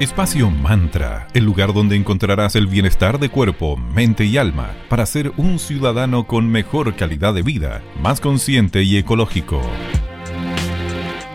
Espacio Mantra, el lugar donde encontrarás el bienestar de cuerpo, mente y alma para ser un ciudadano con mejor calidad de vida, más consciente y ecológico.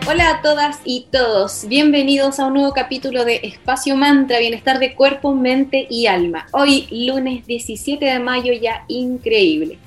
Hola a todas y todos, bienvenidos a un nuevo capítulo de Espacio Mantra, bienestar de cuerpo, mente y alma. Hoy, lunes 17 de mayo, ya increíble.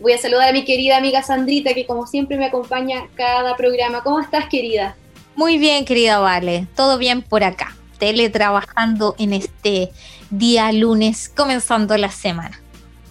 Voy a saludar a mi querida amiga Sandrita, que como siempre me acompaña cada programa. ¿Cómo estás, querida? Muy bien, querida Vale, todo bien por acá teletrabajando en este día lunes, comenzando la semana.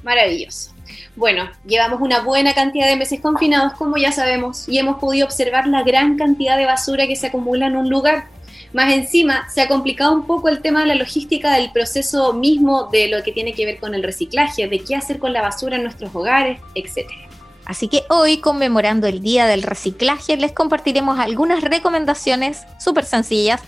Maravilloso. Bueno, llevamos una buena cantidad de meses confinados, como ya sabemos, y hemos podido observar la gran cantidad de basura que se acumula en un lugar. Más encima, se ha complicado un poco el tema de la logística del proceso mismo de lo que tiene que ver con el reciclaje, de qué hacer con la basura en nuestros hogares, etcétera. Así que hoy, conmemorando el Día del Reciclaje, les compartiremos algunas recomendaciones súper sencillas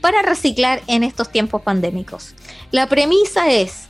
para reciclar en estos tiempos pandémicos. La premisa es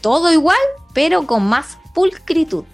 todo igual, pero con más pulcritud.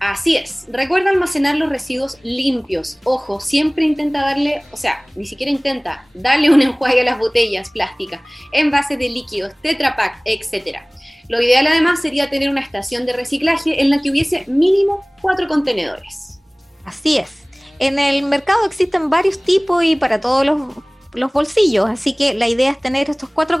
Así es, recuerda almacenar los residuos limpios. Ojo, siempre intenta darle, o sea, ni siquiera intenta, darle un enjuague a las botellas plásticas, envases de líquidos, Tetra Pak, etcétera. Lo ideal además sería tener una estación de reciclaje en la que hubiese mínimo cuatro contenedores. Así es. En el mercado existen varios tipos y para todos los, bolsillos, así que la idea es tener estos cuatro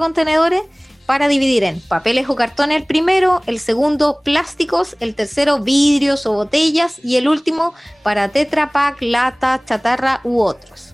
contenedores para dividir en papeles o cartones el primero, el segundo plásticos, el tercero vidrios o botellas y el último para Tetra Pak, lata, chatarra u otros.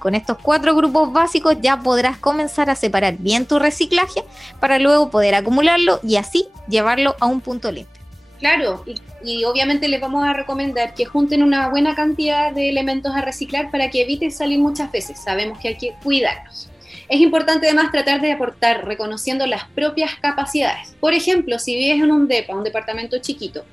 Con estos cuatro grupos básicos ya podrás comenzar a separar bien tu reciclaje para luego poder acumularlo y así llevarlo a un punto limpio. Claro, y, obviamente les vamos a recomendar que junten una buena cantidad de elementos a reciclar para que eviten salir muchas veces. Sabemos que hay que cuidarlos. Es importante además tratar de aportar reconociendo las propias capacidades. Por ejemplo, si vives en un DEPA, un departamento chiquito,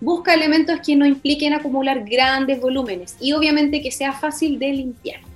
busca elementos que no impliquen acumular grandes volúmenes y obviamente que sea fácil de limpiar.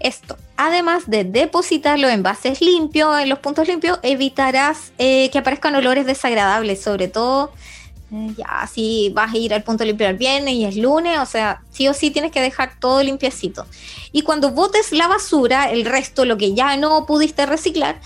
Esto, además de depositar los envases limpios en los puntos limpios, evitarás eh, que aparezcan olores desagradables, sobre todo eh, ya si vas a ir al punto limpio el viernes y es lunes, o sea, sí o sí tienes que dejar todo limpiecito. Y cuando botes la basura, el resto, lo que ya no pudiste reciclar,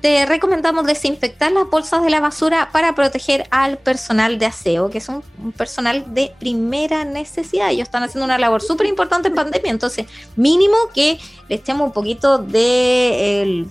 te recomendamos desinfectar las bolsas de la basura para proteger al personal de aseo, que es un, personal de primera necesidad. Ellos están haciendo una labor súper importante en pandemia, entonces mínimo que le echemos un poquito de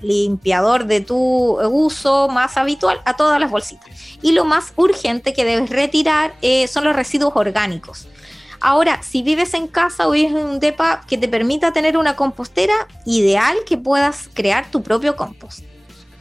limpiador de tu uso más habitual a todas las bolsitas. Y lo más urgente que debes retirar eh, son los residuos orgánicos. Ahora, si vives en casa o vives en un DEPA que te permita tener una compostera, ideal que puedas crear tu propio compost.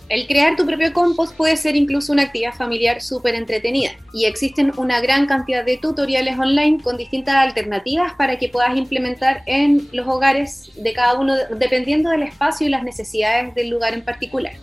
El crear tu propio compost puede ser incluso una actividad familiar súper entretenida y existen una gran cantidad de tutoriales online con distintas alternativas para que puedas implementar en los hogares de cada uno dependiendo del espacio y las necesidades del lugar en particular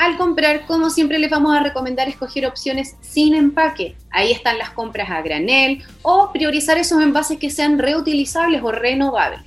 al comprar, como siempre les vamos a recomendar escoger opciones sin empaque. Ahí están las compras a granel o priorizar esos envases que sean reutilizables o renovables.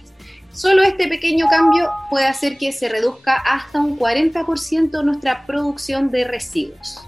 Solo este pequeño cambio puede hacer que se reduzca hasta un 40% nuestra producción de residuos.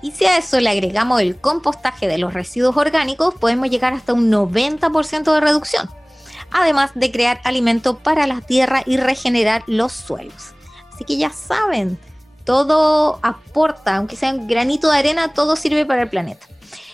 Y si a eso le agregamos el compostaje de los residuos orgánicos, podemos llegar hasta un 90% de reducción. Además de crear alimento para la tierra y regenerar los suelos. Así que ya saben, todo aporta, aunque sea un granito de arena, todo sirve para el planeta.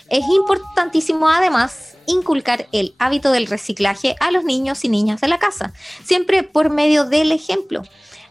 Es importantísimo además inculcar el hábito del reciclaje a los niños y niñas de la casa, siempre por medio del ejemplo.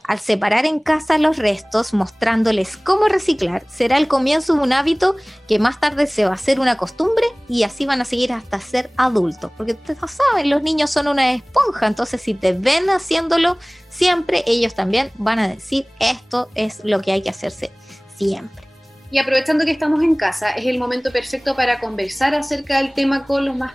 Al separar en casa los restos, mostrándoles cómo reciclar, será el comienzo de un hábito que más tarde se va a hacer una costumbre y así van a seguir hasta ser adultos. Porque ustedes saben, los niños son una esponja, entonces si te ven haciéndolo siempre, ellos también van a decir esto es lo que hay que hacerse siempre. Y aprovechando que estamos en casa, es el momento perfecto para conversar acerca del tema con los más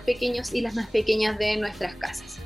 pequeños y las más pequeñas de nuestras casas.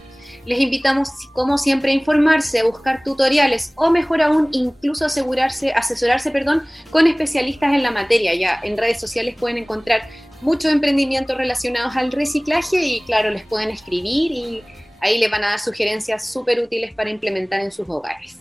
Les invitamos, como siempre, a informarse, a buscar tutoriales o mejor aún, incluso asegurarse, asesorarse perdón, con especialistas en la materia. Ya en redes sociales pueden encontrar muchos emprendimientos relacionados al reciclaje y claro, les pueden escribir y ahí les van a dar sugerencias súper útiles para implementar en sus hogares.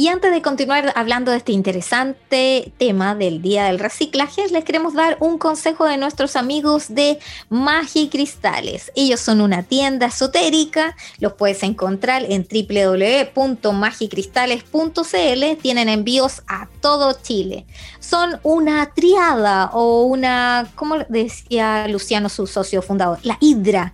Y antes de continuar hablando de este interesante tema del Día del Reciclaje, les queremos dar un consejo de nuestros amigos de Magia y Cristales. Ellos son una tienda esotérica, los puedes encontrar en www.magicristales.cl, tienen envíos a todo Chile. Son una triada o una, como decía Luciano, su socio fundador, la Hidra.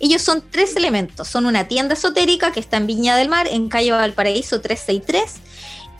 Ellos son tres elementos, son una tienda esotérica que está en Viña del Mar, en Calle Valparaíso 363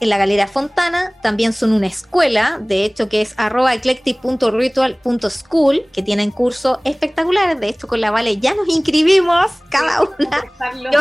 en la Galera Fontana, también son una escuela, de hecho que es arroba eclectic.ritual.school, que tienen cursos espectaculares, de hecho con la Vale ya nos inscribimos cada una.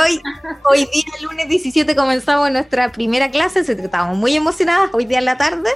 hoy, hoy día, lunes 17, comenzamos nuestra primera clase, estábamos muy emocionadas, hoy día en la tarde.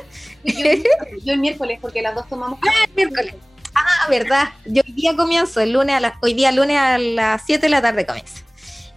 Yo, el miércoles, porque las dos tomamos... Ah, el miércoles. Ah, verdad. Yo hoy día comienzo, el lunes a hoy día lunes a las 7 de la tarde comienza.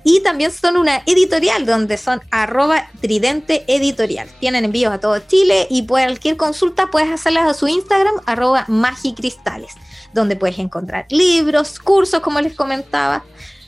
Y también son una editorial donde son arroba tridente editorial. Tienen envíos a todo Chile y cualquier consulta puedes hacerlas a su Instagram arroba magicristales, donde puedes encontrar libros, cursos, como les comentaba,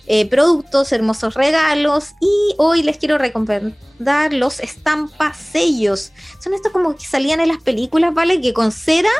eh, productos, hermosos regalos. Y hoy les quiero recomendar los estampas sellos. Son estos como que salían en las películas, ¿vale? Que con cera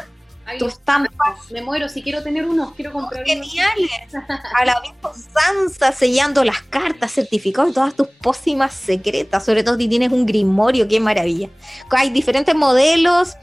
tus estampas. Me muero, si quiero tener unos, quiero comprar Geniales. A la misma Sansa sellando las cartas, certificados, todas tus pócimas secretas, sobre todo si tienes un grimorio, qué maravilla. Hay diferentes modelos,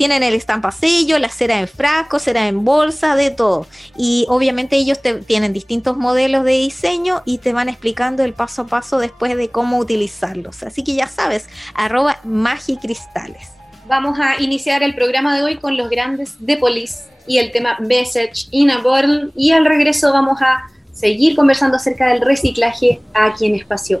tienen el estampasello, la cera en frasco, cera en bolsa, de todo. Y obviamente ellos tienen distintos modelos de diseño y te van explicando el paso a paso después de cómo utilizarlos. Así que ya sabes, arroba magicristales. Vamos a iniciar el programa de hoy con los grandes de Police y el tema Message in a Bottle. Y al regreso vamos a seguir conversando acerca del reciclaje aquí en Espacio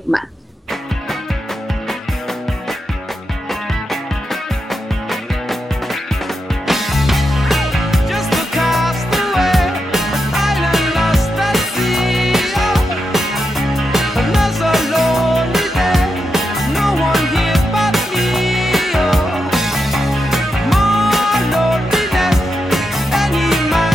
Man.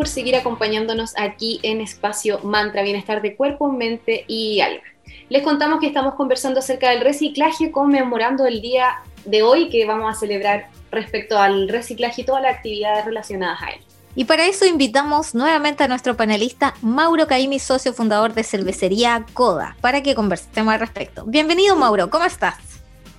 Por seguir acompañándonos aquí en Espacio Mantra, Bienestar de Cuerpo, Mente y Alma. Les contamos que estamos conversando acerca del reciclaje conmemorando el día de hoy que vamos a celebrar respecto al reciclaje y todas las actividades relacionadas a él. Y para eso invitamos nuevamente a nuestro panelista Mauro Caimi, socio fundador de Cervecería Coda, para que conversemos al respecto. Bienvenido Mauro, ¿cómo estás?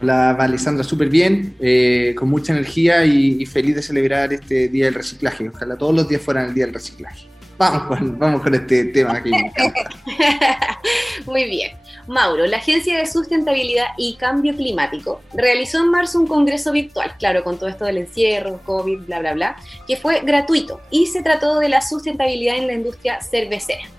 Hola, Alessandra, súper bien, eh, con mucha energía y, feliz de celebrar este Día del Reciclaje. Ojalá todos los días fueran el Día del Reciclaje. Vamos con, vamos con este tema que me encanta. Muy bien. Mauro, la Agencia de Sustentabilidad y Cambio Climático realizó en marzo un congreso virtual, claro, con todo esto del encierro, COVID, bla, bla, bla, que fue gratuito y se trató de la sustentabilidad en la industria cervecera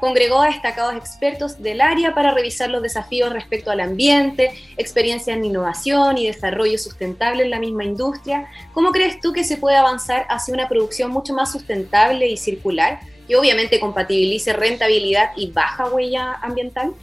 congregó a destacados expertos del área para revisar los desafíos respecto al ambiente, experiencia en innovación y desarrollo sustentable en la misma industria. ¿Cómo crees tú que se puede avanzar hacia una producción mucho más sustentable y circular que obviamente compatibilice rentabilidad y baja huella ambiental?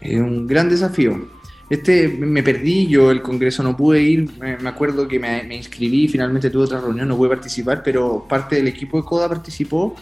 Es un gran desafío. Este me perdí, yo el congreso no pude ir, me acuerdo que me, me inscribí, finalmente tuve otra reunión, no pude participar, pero parte del equipo de CODA participó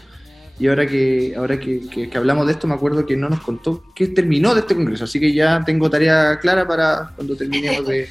y ahora que ahora que, que, hablamos de esto me acuerdo que no nos contó qué terminó de este congreso, así que ya tengo tarea clara para cuando terminemos de,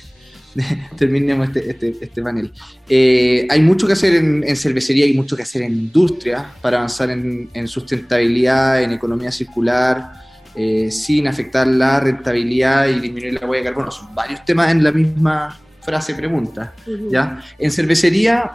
terminemos este, este, este panel. Eh, hay mucho que hacer en, cervecería y mucho que hacer en industria para avanzar en, en sustentabilidad, en economía circular, eh, sin afectar la rentabilidad y disminuir la huella de carbono. Son varios temas en la misma frase pregunta. ¿ya? En cervecería...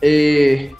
Eh,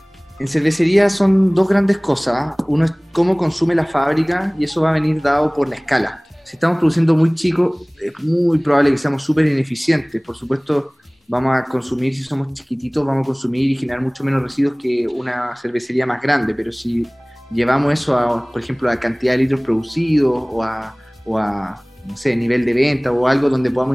en cervecería son dos grandes cosas. Uno es cómo consume la fábrica y eso va a venir dado por la escala. Si estamos produciendo muy chico, es muy probable que seamos súper ineficientes. Por supuesto, vamos a consumir, si somos chiquititos, vamos a consumir y generar mucho menos residuos que una cervecería más grande. Pero si llevamos eso a, por ejemplo, a cantidad de litros producidos o a, o a no sé, nivel de venta o algo donde podamos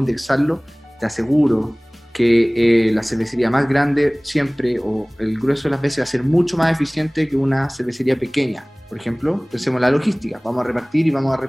indexarlo, te aseguro que eh, la cervecería más grande siempre o el grueso de las veces va a ser mucho más eficiente que una cervecería pequeña. Por ejemplo, pensemos la logística, vamos a repartir y vamos a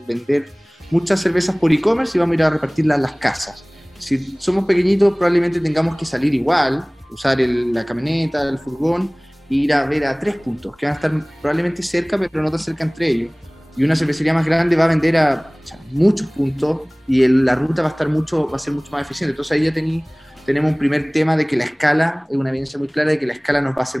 vender muchas cervezas por e-commerce y vamos a ir a repartirlas a las casas. Si somos pequeñitos probablemente tengamos que salir igual, usar la camioneta, el furgón e ir a ver a tres puntos que van a estar probablemente cerca pero no tan cerca entre ellos y una cervecería más grande va a vender a muchos puntos y la ruta va a estar mucho va a ser mucho más eficiente. Entonces ahí ya tení, tenemos un primer tema de que la escala es una evidencia muy clara de que la escala nos va a hacer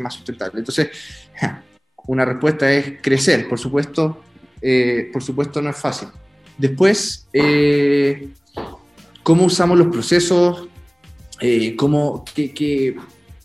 más sustentable. Entonces una respuesta es crecer por supuesto eh, por supuesto no es fácil. Después eh, cómo usamos los procesos eh, cómo qué, qué,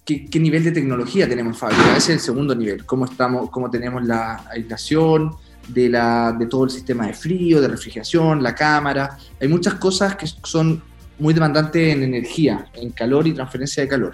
qué, nivel de tecnología tenemos en fábrica es el segundo nivel cómo estamos cómo tenemos la aislación de, la, de todo el sistema de frío, de refrigeración, la cámara. Hay muchas cosas que son muy demandantes en energía, en calor y transferencia de calor.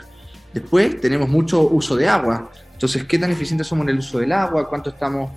Después tenemos mucho uso de agua. Entonces, ¿qué tan eficientes somos en el uso del agua? ¿Cuánto estamos,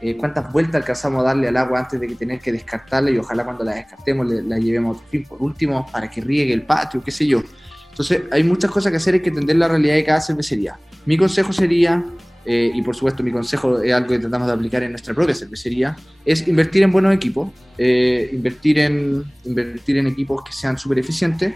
eh, ¿Cuántas vueltas alcanzamos a darle al agua antes de que tener que descartarla? Y ojalá cuando la descartemos la llevemos. Por último, para que riegue el patio, qué sé yo. Entonces, hay muchas cosas que hacer, hay que entender la realidad de cada cervecería. Mi consejo sería eh, y por supuesto mi consejo es algo que tratamos de aplicar en nuestra propia cervecería, es invertir en buenos equipos, eh, invertir, en, invertir en equipos que sean súper eficientes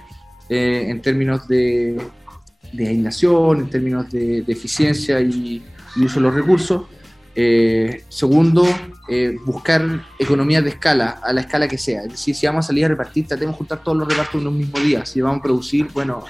eh, en términos de, de, aislación, en términos de, eficiencia y, uso de los recursos. segundo, buscar economías de escala, a la escala que sea. Es si vamos a salir a repartir, tratemos de juntar todos los repartos en un mismo día. Si vamos a producir, bueno,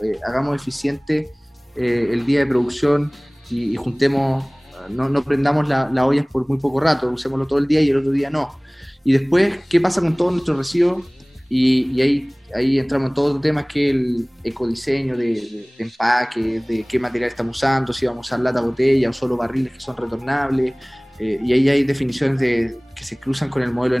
hagamos eficiente el día de producción y, juntemos, no, no prendamos las la ollas por muy poco rato, usémoslo todo el día y el otro día no. Y después, ¿qué pasa con todos nuestros residuos? Y, ahí, ahí entramos en todos los temas que el ecodiseño de, de, empaque, de qué material estamos usando, si vamos a usar lata, botella o solo barriles que son retornables. Eh, y ahí hay definiciones de, que se cruzan con el modelo de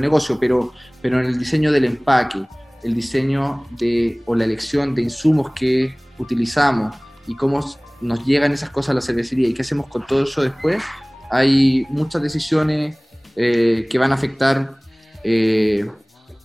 negocio, pero, pero en el diseño del empaque, el diseño de, o la elección de insumos que utilizamos y cómo nos llegan esas cosas a la cervecería y qué hacemos con todo eso después, hay muchas decisiones eh, que van a afectar, eh,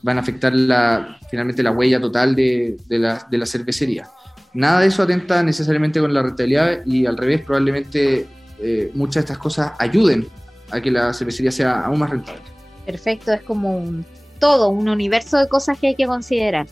van a afectar la, finalmente la huella total de, la, de, la, cervecería. Nada de eso atenta necesariamente con la rentabilidad y al revés, probablemente eh, muchas de estas cosas ayuden a que la cervecería sea aún más rentable. Perfecto, es como un todo, un universo de cosas que hay que considerar.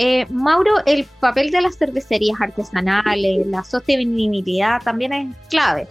Eh, Mauro, el papel de las cervecerías artesanales, la sostenibilidad también es clave.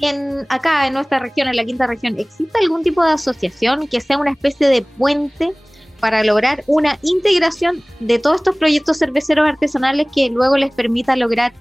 en, acá en nuestra región, en la quinta región, ¿existe algún tipo de asociación que sea una especie de puente para lograr una integración de todos estos proyectos cerveceros artesanales que luego les permita lograr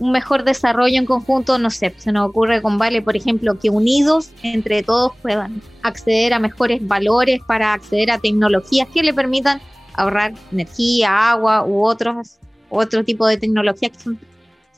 un mejor desarrollo en conjunto, no sé, se nos ocurre con Vale, por ejemplo, que unidos entre todos puedan acceder a mejores valores para acceder a tecnologías que le permitan ahorrar energía, agua u otros otro tipo de tecnologías que son,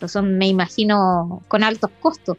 son, me imagino, con altos costos.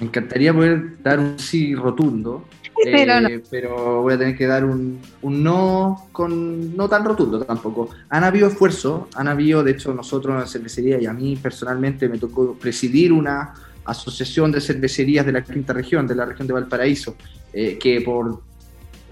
Me encantaría poder dar un sí rotundo, eh, pero, voy a tener que dar un, no con no tan rotundo tampoco. Han habido esfuerzos, han habido, de hecho, nosotros en la cervecería y a mí personalmente me tocó presidir una asociación de cervecerías de la quinta región, de la región de Valparaíso, eh, que por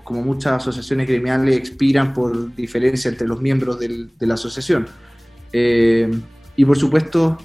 como muchas asociaciones gremiales expiran por diferencia entre los miembros de la asociación. Eh, y por supuesto,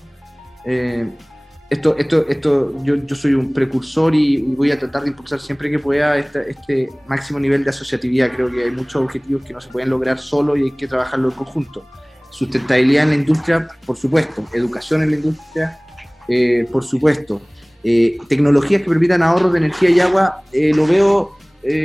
esto, esto, esto, yo, yo soy un precursor y, voy a tratar de impulsar siempre que pueda este, máximo nivel de asociatividad. Creo que hay muchos objetivos que no se pueden lograr solo y hay que trabajarlo en conjunto. Sustentabilidad en la industria, por supuesto. Educación en la industria, eh, por supuesto. Eh, tecnologías que permitan ahorro de energía y agua, eh, lo veo,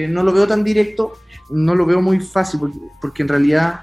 no lo veo tan directo, no lo veo muy fácil, porque, porque en realidad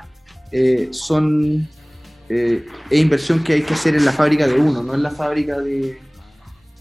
son eh, es inversión que hay que hacer en la fábrica de uno, no en la fábrica de...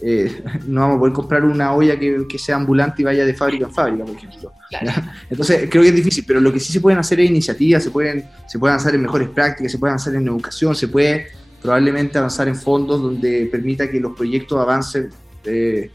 Eh, no vamos a poder comprar una olla que, sea ambulante y vaya de fábrica en fábrica, por ejemplo. Entonces, creo que es difícil, pero lo que sí se pueden hacer es iniciativas, se pueden, se pueden avanzar en mejores prácticas, se pueden avanzar en educación, se puede probablemente avanzar en fondos donde permita que los proyectos avancen eh,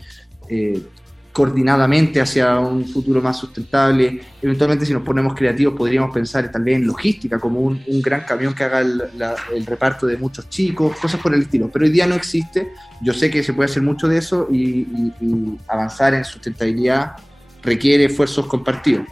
coordinadamente hacia un futuro más sustentable. Eventualmente, si nos ponemos creativos, podríamos pensar tal vez en logística, como un, gran camión que haga el, reparto de muchos chicos, cosas por el estilo. Pero hoy día no existe. Yo sé que se puede hacer mucho de eso y, y avanzar en sustentabilidad requiere esfuerzos compartidos.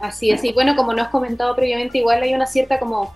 Así es, y bueno, como nos has comentado previamente, igual hay una cierta como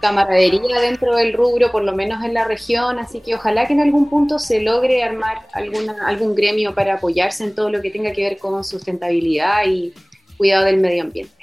camaradería dentro del rubro, por lo menos en la región, así que ojalá que en algún punto se logre armar alguna, algún gremio para apoyarse en todo lo que tenga que ver con sustentabilidad y cuidado del medio ambiente.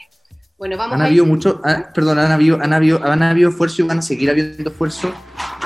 Bueno, vamos han habido mucho, ah, perdón, han habido, han habido, han habido esfuerzo y van a seguir habiendo esfuerzo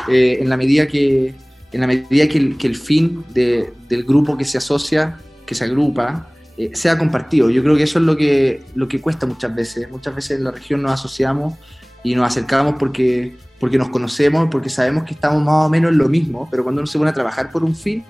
eh, en la medida que en la medida que el, que el fin de, del grupo que se asocia, que se agrupa, eh, sea compartido. Yo creo que eso es lo que, lo que cuesta muchas veces. Muchas veces en la región nos asociamos y nos acercamos porque, porque nos conocemos, porque sabemos que estamos más o menos en lo mismo, pero cuando uno se pone a trabajar por un fin,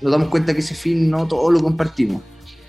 nos damos cuenta que ese fin no todo lo compartimos.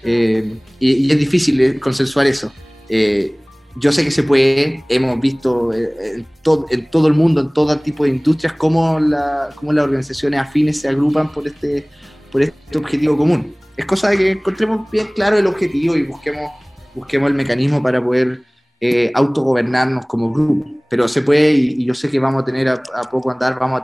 Eh, y, es difícil eh, consensuar eso. Eh, yo sé que se puede, hemos visto en, todo, en todo el mundo, en todo tipo de industrias, cómo, la, cómo las organizaciones afines se agrupan por este, por este objetivo común. Es cosa de que encontremos bien claro el objetivo y busquemos, busquemos el mecanismo para poder eh, autogobernarnos como grupo. Pero se puede, y, yo sé que vamos a tener a, poco andar, vamos a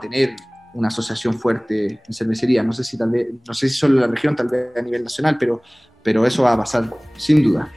tener una asociación fuerte en cervecería. No sé si tal vez, no sé si solo en la región, tal vez a nivel nacional, pero, pero eso va a pasar sin duda.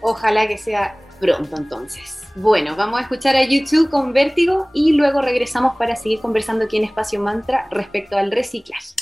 Ojalá que sea pronto entonces. Bueno, vamos a escuchar a YouTube con Vértigo y luego regresamos para seguir conversando aquí en Espacio Mantra respecto al reciclaje.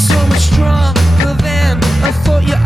so much stronger than I thought you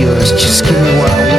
yours. Just give me what I want.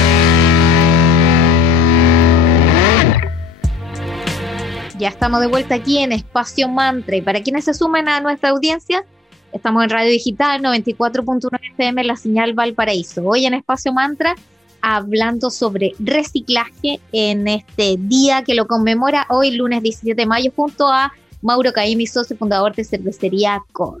De vuelta aquí en Espacio Mantra. Y para quienes se sumen a nuestra audiencia, estamos en Radio Digital 94.1 FM, la señal Valparaíso. Hoy en Espacio Mantra, hablando sobre reciclaje en este día que lo conmemora hoy, lunes 17 de mayo, junto a Mauro Caimi, socio fundador de Cervecería Coda.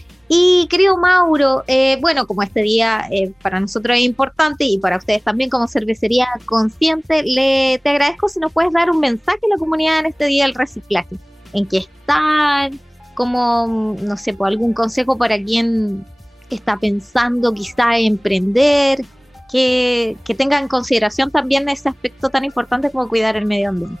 Y querido Mauro, eh, bueno, como este día eh, para nosotros es importante y para ustedes también como cervecería consciente, le, te agradezco si nos puedes dar un mensaje a la comunidad en este día del reciclaje. ¿En qué están? Como, no sé, por algún consejo para quien está pensando quizá emprender, que, que tenga en consideración también ese aspecto tan importante como cuidar el medio ambiente.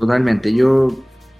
Totalmente. Yo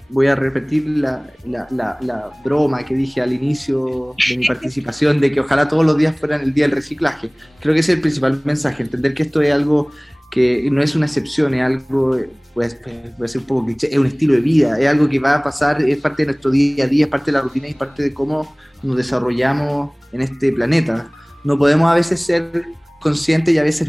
voy a repetir la, la, broma que dije al inicio de mi participación de que ojalá todos los días fueran el día del reciclaje. Creo que ese es el principal mensaje, entender que esto es algo que no es una excepción, es algo, pues, puede ser un poco cliché, es un estilo de vida, es algo que va a pasar, es parte de nuestro día a día, es parte de la rutina y parte de cómo nos desarrollamos en este planeta. No podemos a veces ser consciente y a veces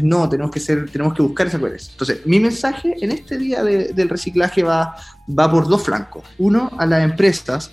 no, tenemos que ser, tenemos que buscar esa coherencia. Entonces, mi mensaje en este día del reciclaje va, va por dos flancos. Uno, a las empresas.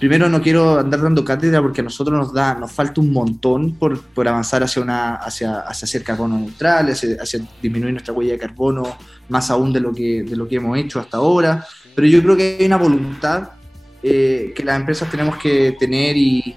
Primero, no quiero andar dando cátedra porque a nosotros nos da, nos falta un montón por, por avanzar hacia una, hacia, hacia carbono neutral, hacia, hacia, disminuir nuestra huella de carbono, más aún de lo que, de lo que hemos hecho hasta ahora. Pero yo creo que hay una voluntad eh, que las empresas tenemos que tener y,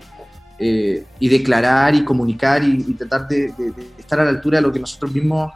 eh, y declarar y comunicar y, tratar de, estar a la altura de lo que nosotros mismos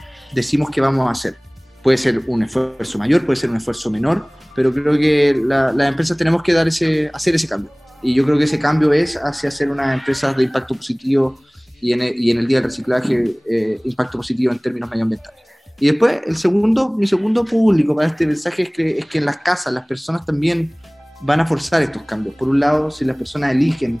decimos que vamos a hacer. Puede ser un esfuerzo mayor, puede ser un esfuerzo menor, pero creo que las empresas tenemos que dar ese, hacer ese cambio. Y yo creo que ese cambio es hacia ser unas empresas de impacto positivo y en el, y en el día del reciclaje, eh, impacto positivo en términos medioambientales. Y después, el segundo, mi segundo público para este mensaje es que, es que en las casas las personas también van a forzar estos cambios. Por un lado, si las personas eligen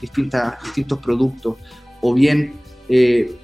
distintos productos o bien eh,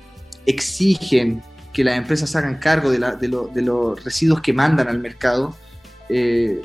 exigen que las empresas hagan cargo de, de, los residuos que mandan al mercado, eh,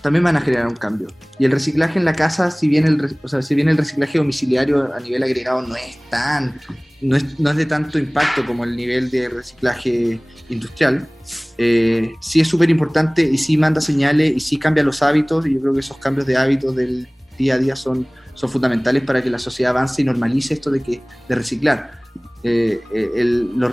también van a generar un cambio. Y el reciclaje en la casa, si bien el, o sea, si bien el reciclaje domiciliario a nivel agregado no es tan no es, no es de tanto impacto como el nivel de reciclaje industrial, eh, sí es súper importante y sí manda señales y sí cambia los hábitos y yo creo que esos cambios de hábitos del día a día son, son fundamentales para que la sociedad avance y normalice esto de, que, de reciclar. Eh, eh, los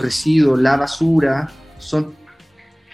residuos, la basura, son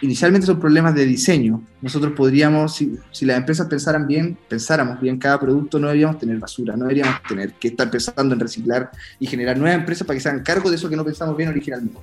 inicialmente son problemas de diseño. Nosotros podríamos, si, si, las empresas pensaran bien, pensáramos bien cada producto, no deberíamos tener basura, no deberíamos tener que estar pensando en reciclar y generar nuevas empresas para que se hagan cargo de eso que no pensamos bien originalmente.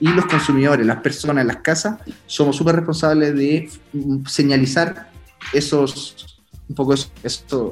Y los consumidores, las personas en las casas, somos súper responsables de señalizar esos, un poco esos,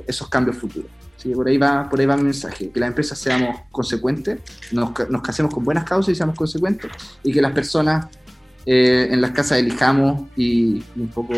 esos, cambios futuros. ¿sí? Por, ahí va, por ahí va mi mensaje, que las empresas seamos consecuentes, nos, nos casemos con buenas causas y seamos consecuentes, y que las personas eh, en las casas elijamos y, un poco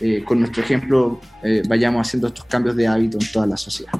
eh, con nuestro ejemplo eh, vayamos haciendo estos cambios de hábito en toda la sociedad.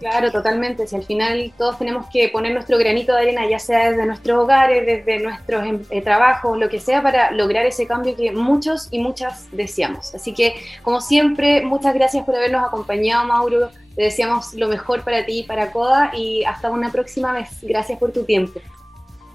Claro, totalmente. Si al final todos tenemos que poner nuestro granito de arena, ya sea desde nuestros hogares, desde nuestros em, trabajos, lo que sea, para lograr ese cambio que muchos y muchas deseamos. Así que, como siempre, muchas gracias por habernos acompañado, Mauro. Te deseamos lo mejor para ti y para Coda y hasta una próxima vez. Gracias por tu tiempo.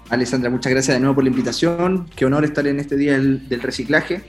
Alessandra, muchas gracias de nuevo por la invitación. Qué honor estar en este día del, reciclaje.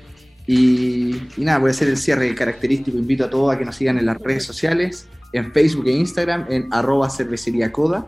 Y, nada, voy a hacer el cierre característico. Invito a todos a que nos sigan en las redes sociales, en Facebook e Instagram, en arroba cervecería coda.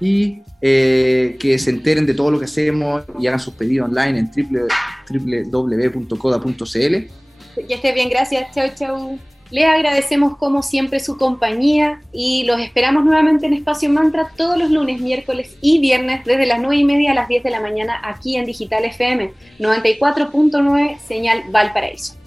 Y eh, que se enteren de todo lo que hacemos y hagan sus pedidos online en www.coda.cl. Que esté bien, gracias. Chau, chau. Les agradecemos como siempre su compañía y los esperamos nuevamente en Espacio Mantra todos los lunes, miércoles y viernes desde las 9 y media a las 10 de la mañana aquí en Digital FM 94.9 señal Valparaíso.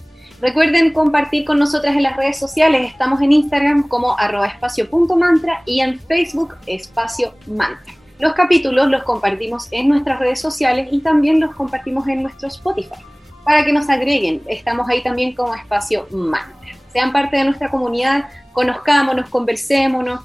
Recuerden compartir con nosotras en las redes sociales. Estamos en Instagram como arroba espacio.mantra y en Facebook espacio mantra. Los capítulos los compartimos en nuestras redes sociales y también los compartimos en nuestro Spotify. Para que nos agreguen, estamos ahí también como espacio mantra sean parte de nuestra comunidad, conozcámonos, conversémonos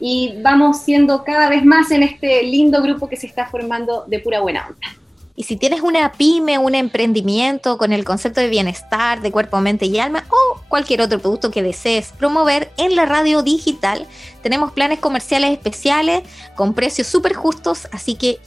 y vamos siendo cada vez más en este lindo grupo que se está formando de pura buena onda. Y si tienes una pyme, un emprendimiento con el concepto de bienestar, de cuerpo, mente y alma, o cualquier otro producto que desees promover en la radio digital, tenemos planes comerciales especiales con precios súper justos, así que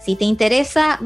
Si te interesa,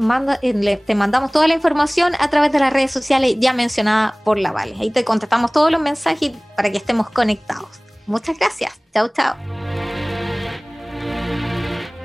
eh, te mandamos toda la información a través de las redes sociales ya mencionadas por la Vale. Ahí te contestamos todos los mensajes para que estemos conectados. Muchas gracias. Chao, chao.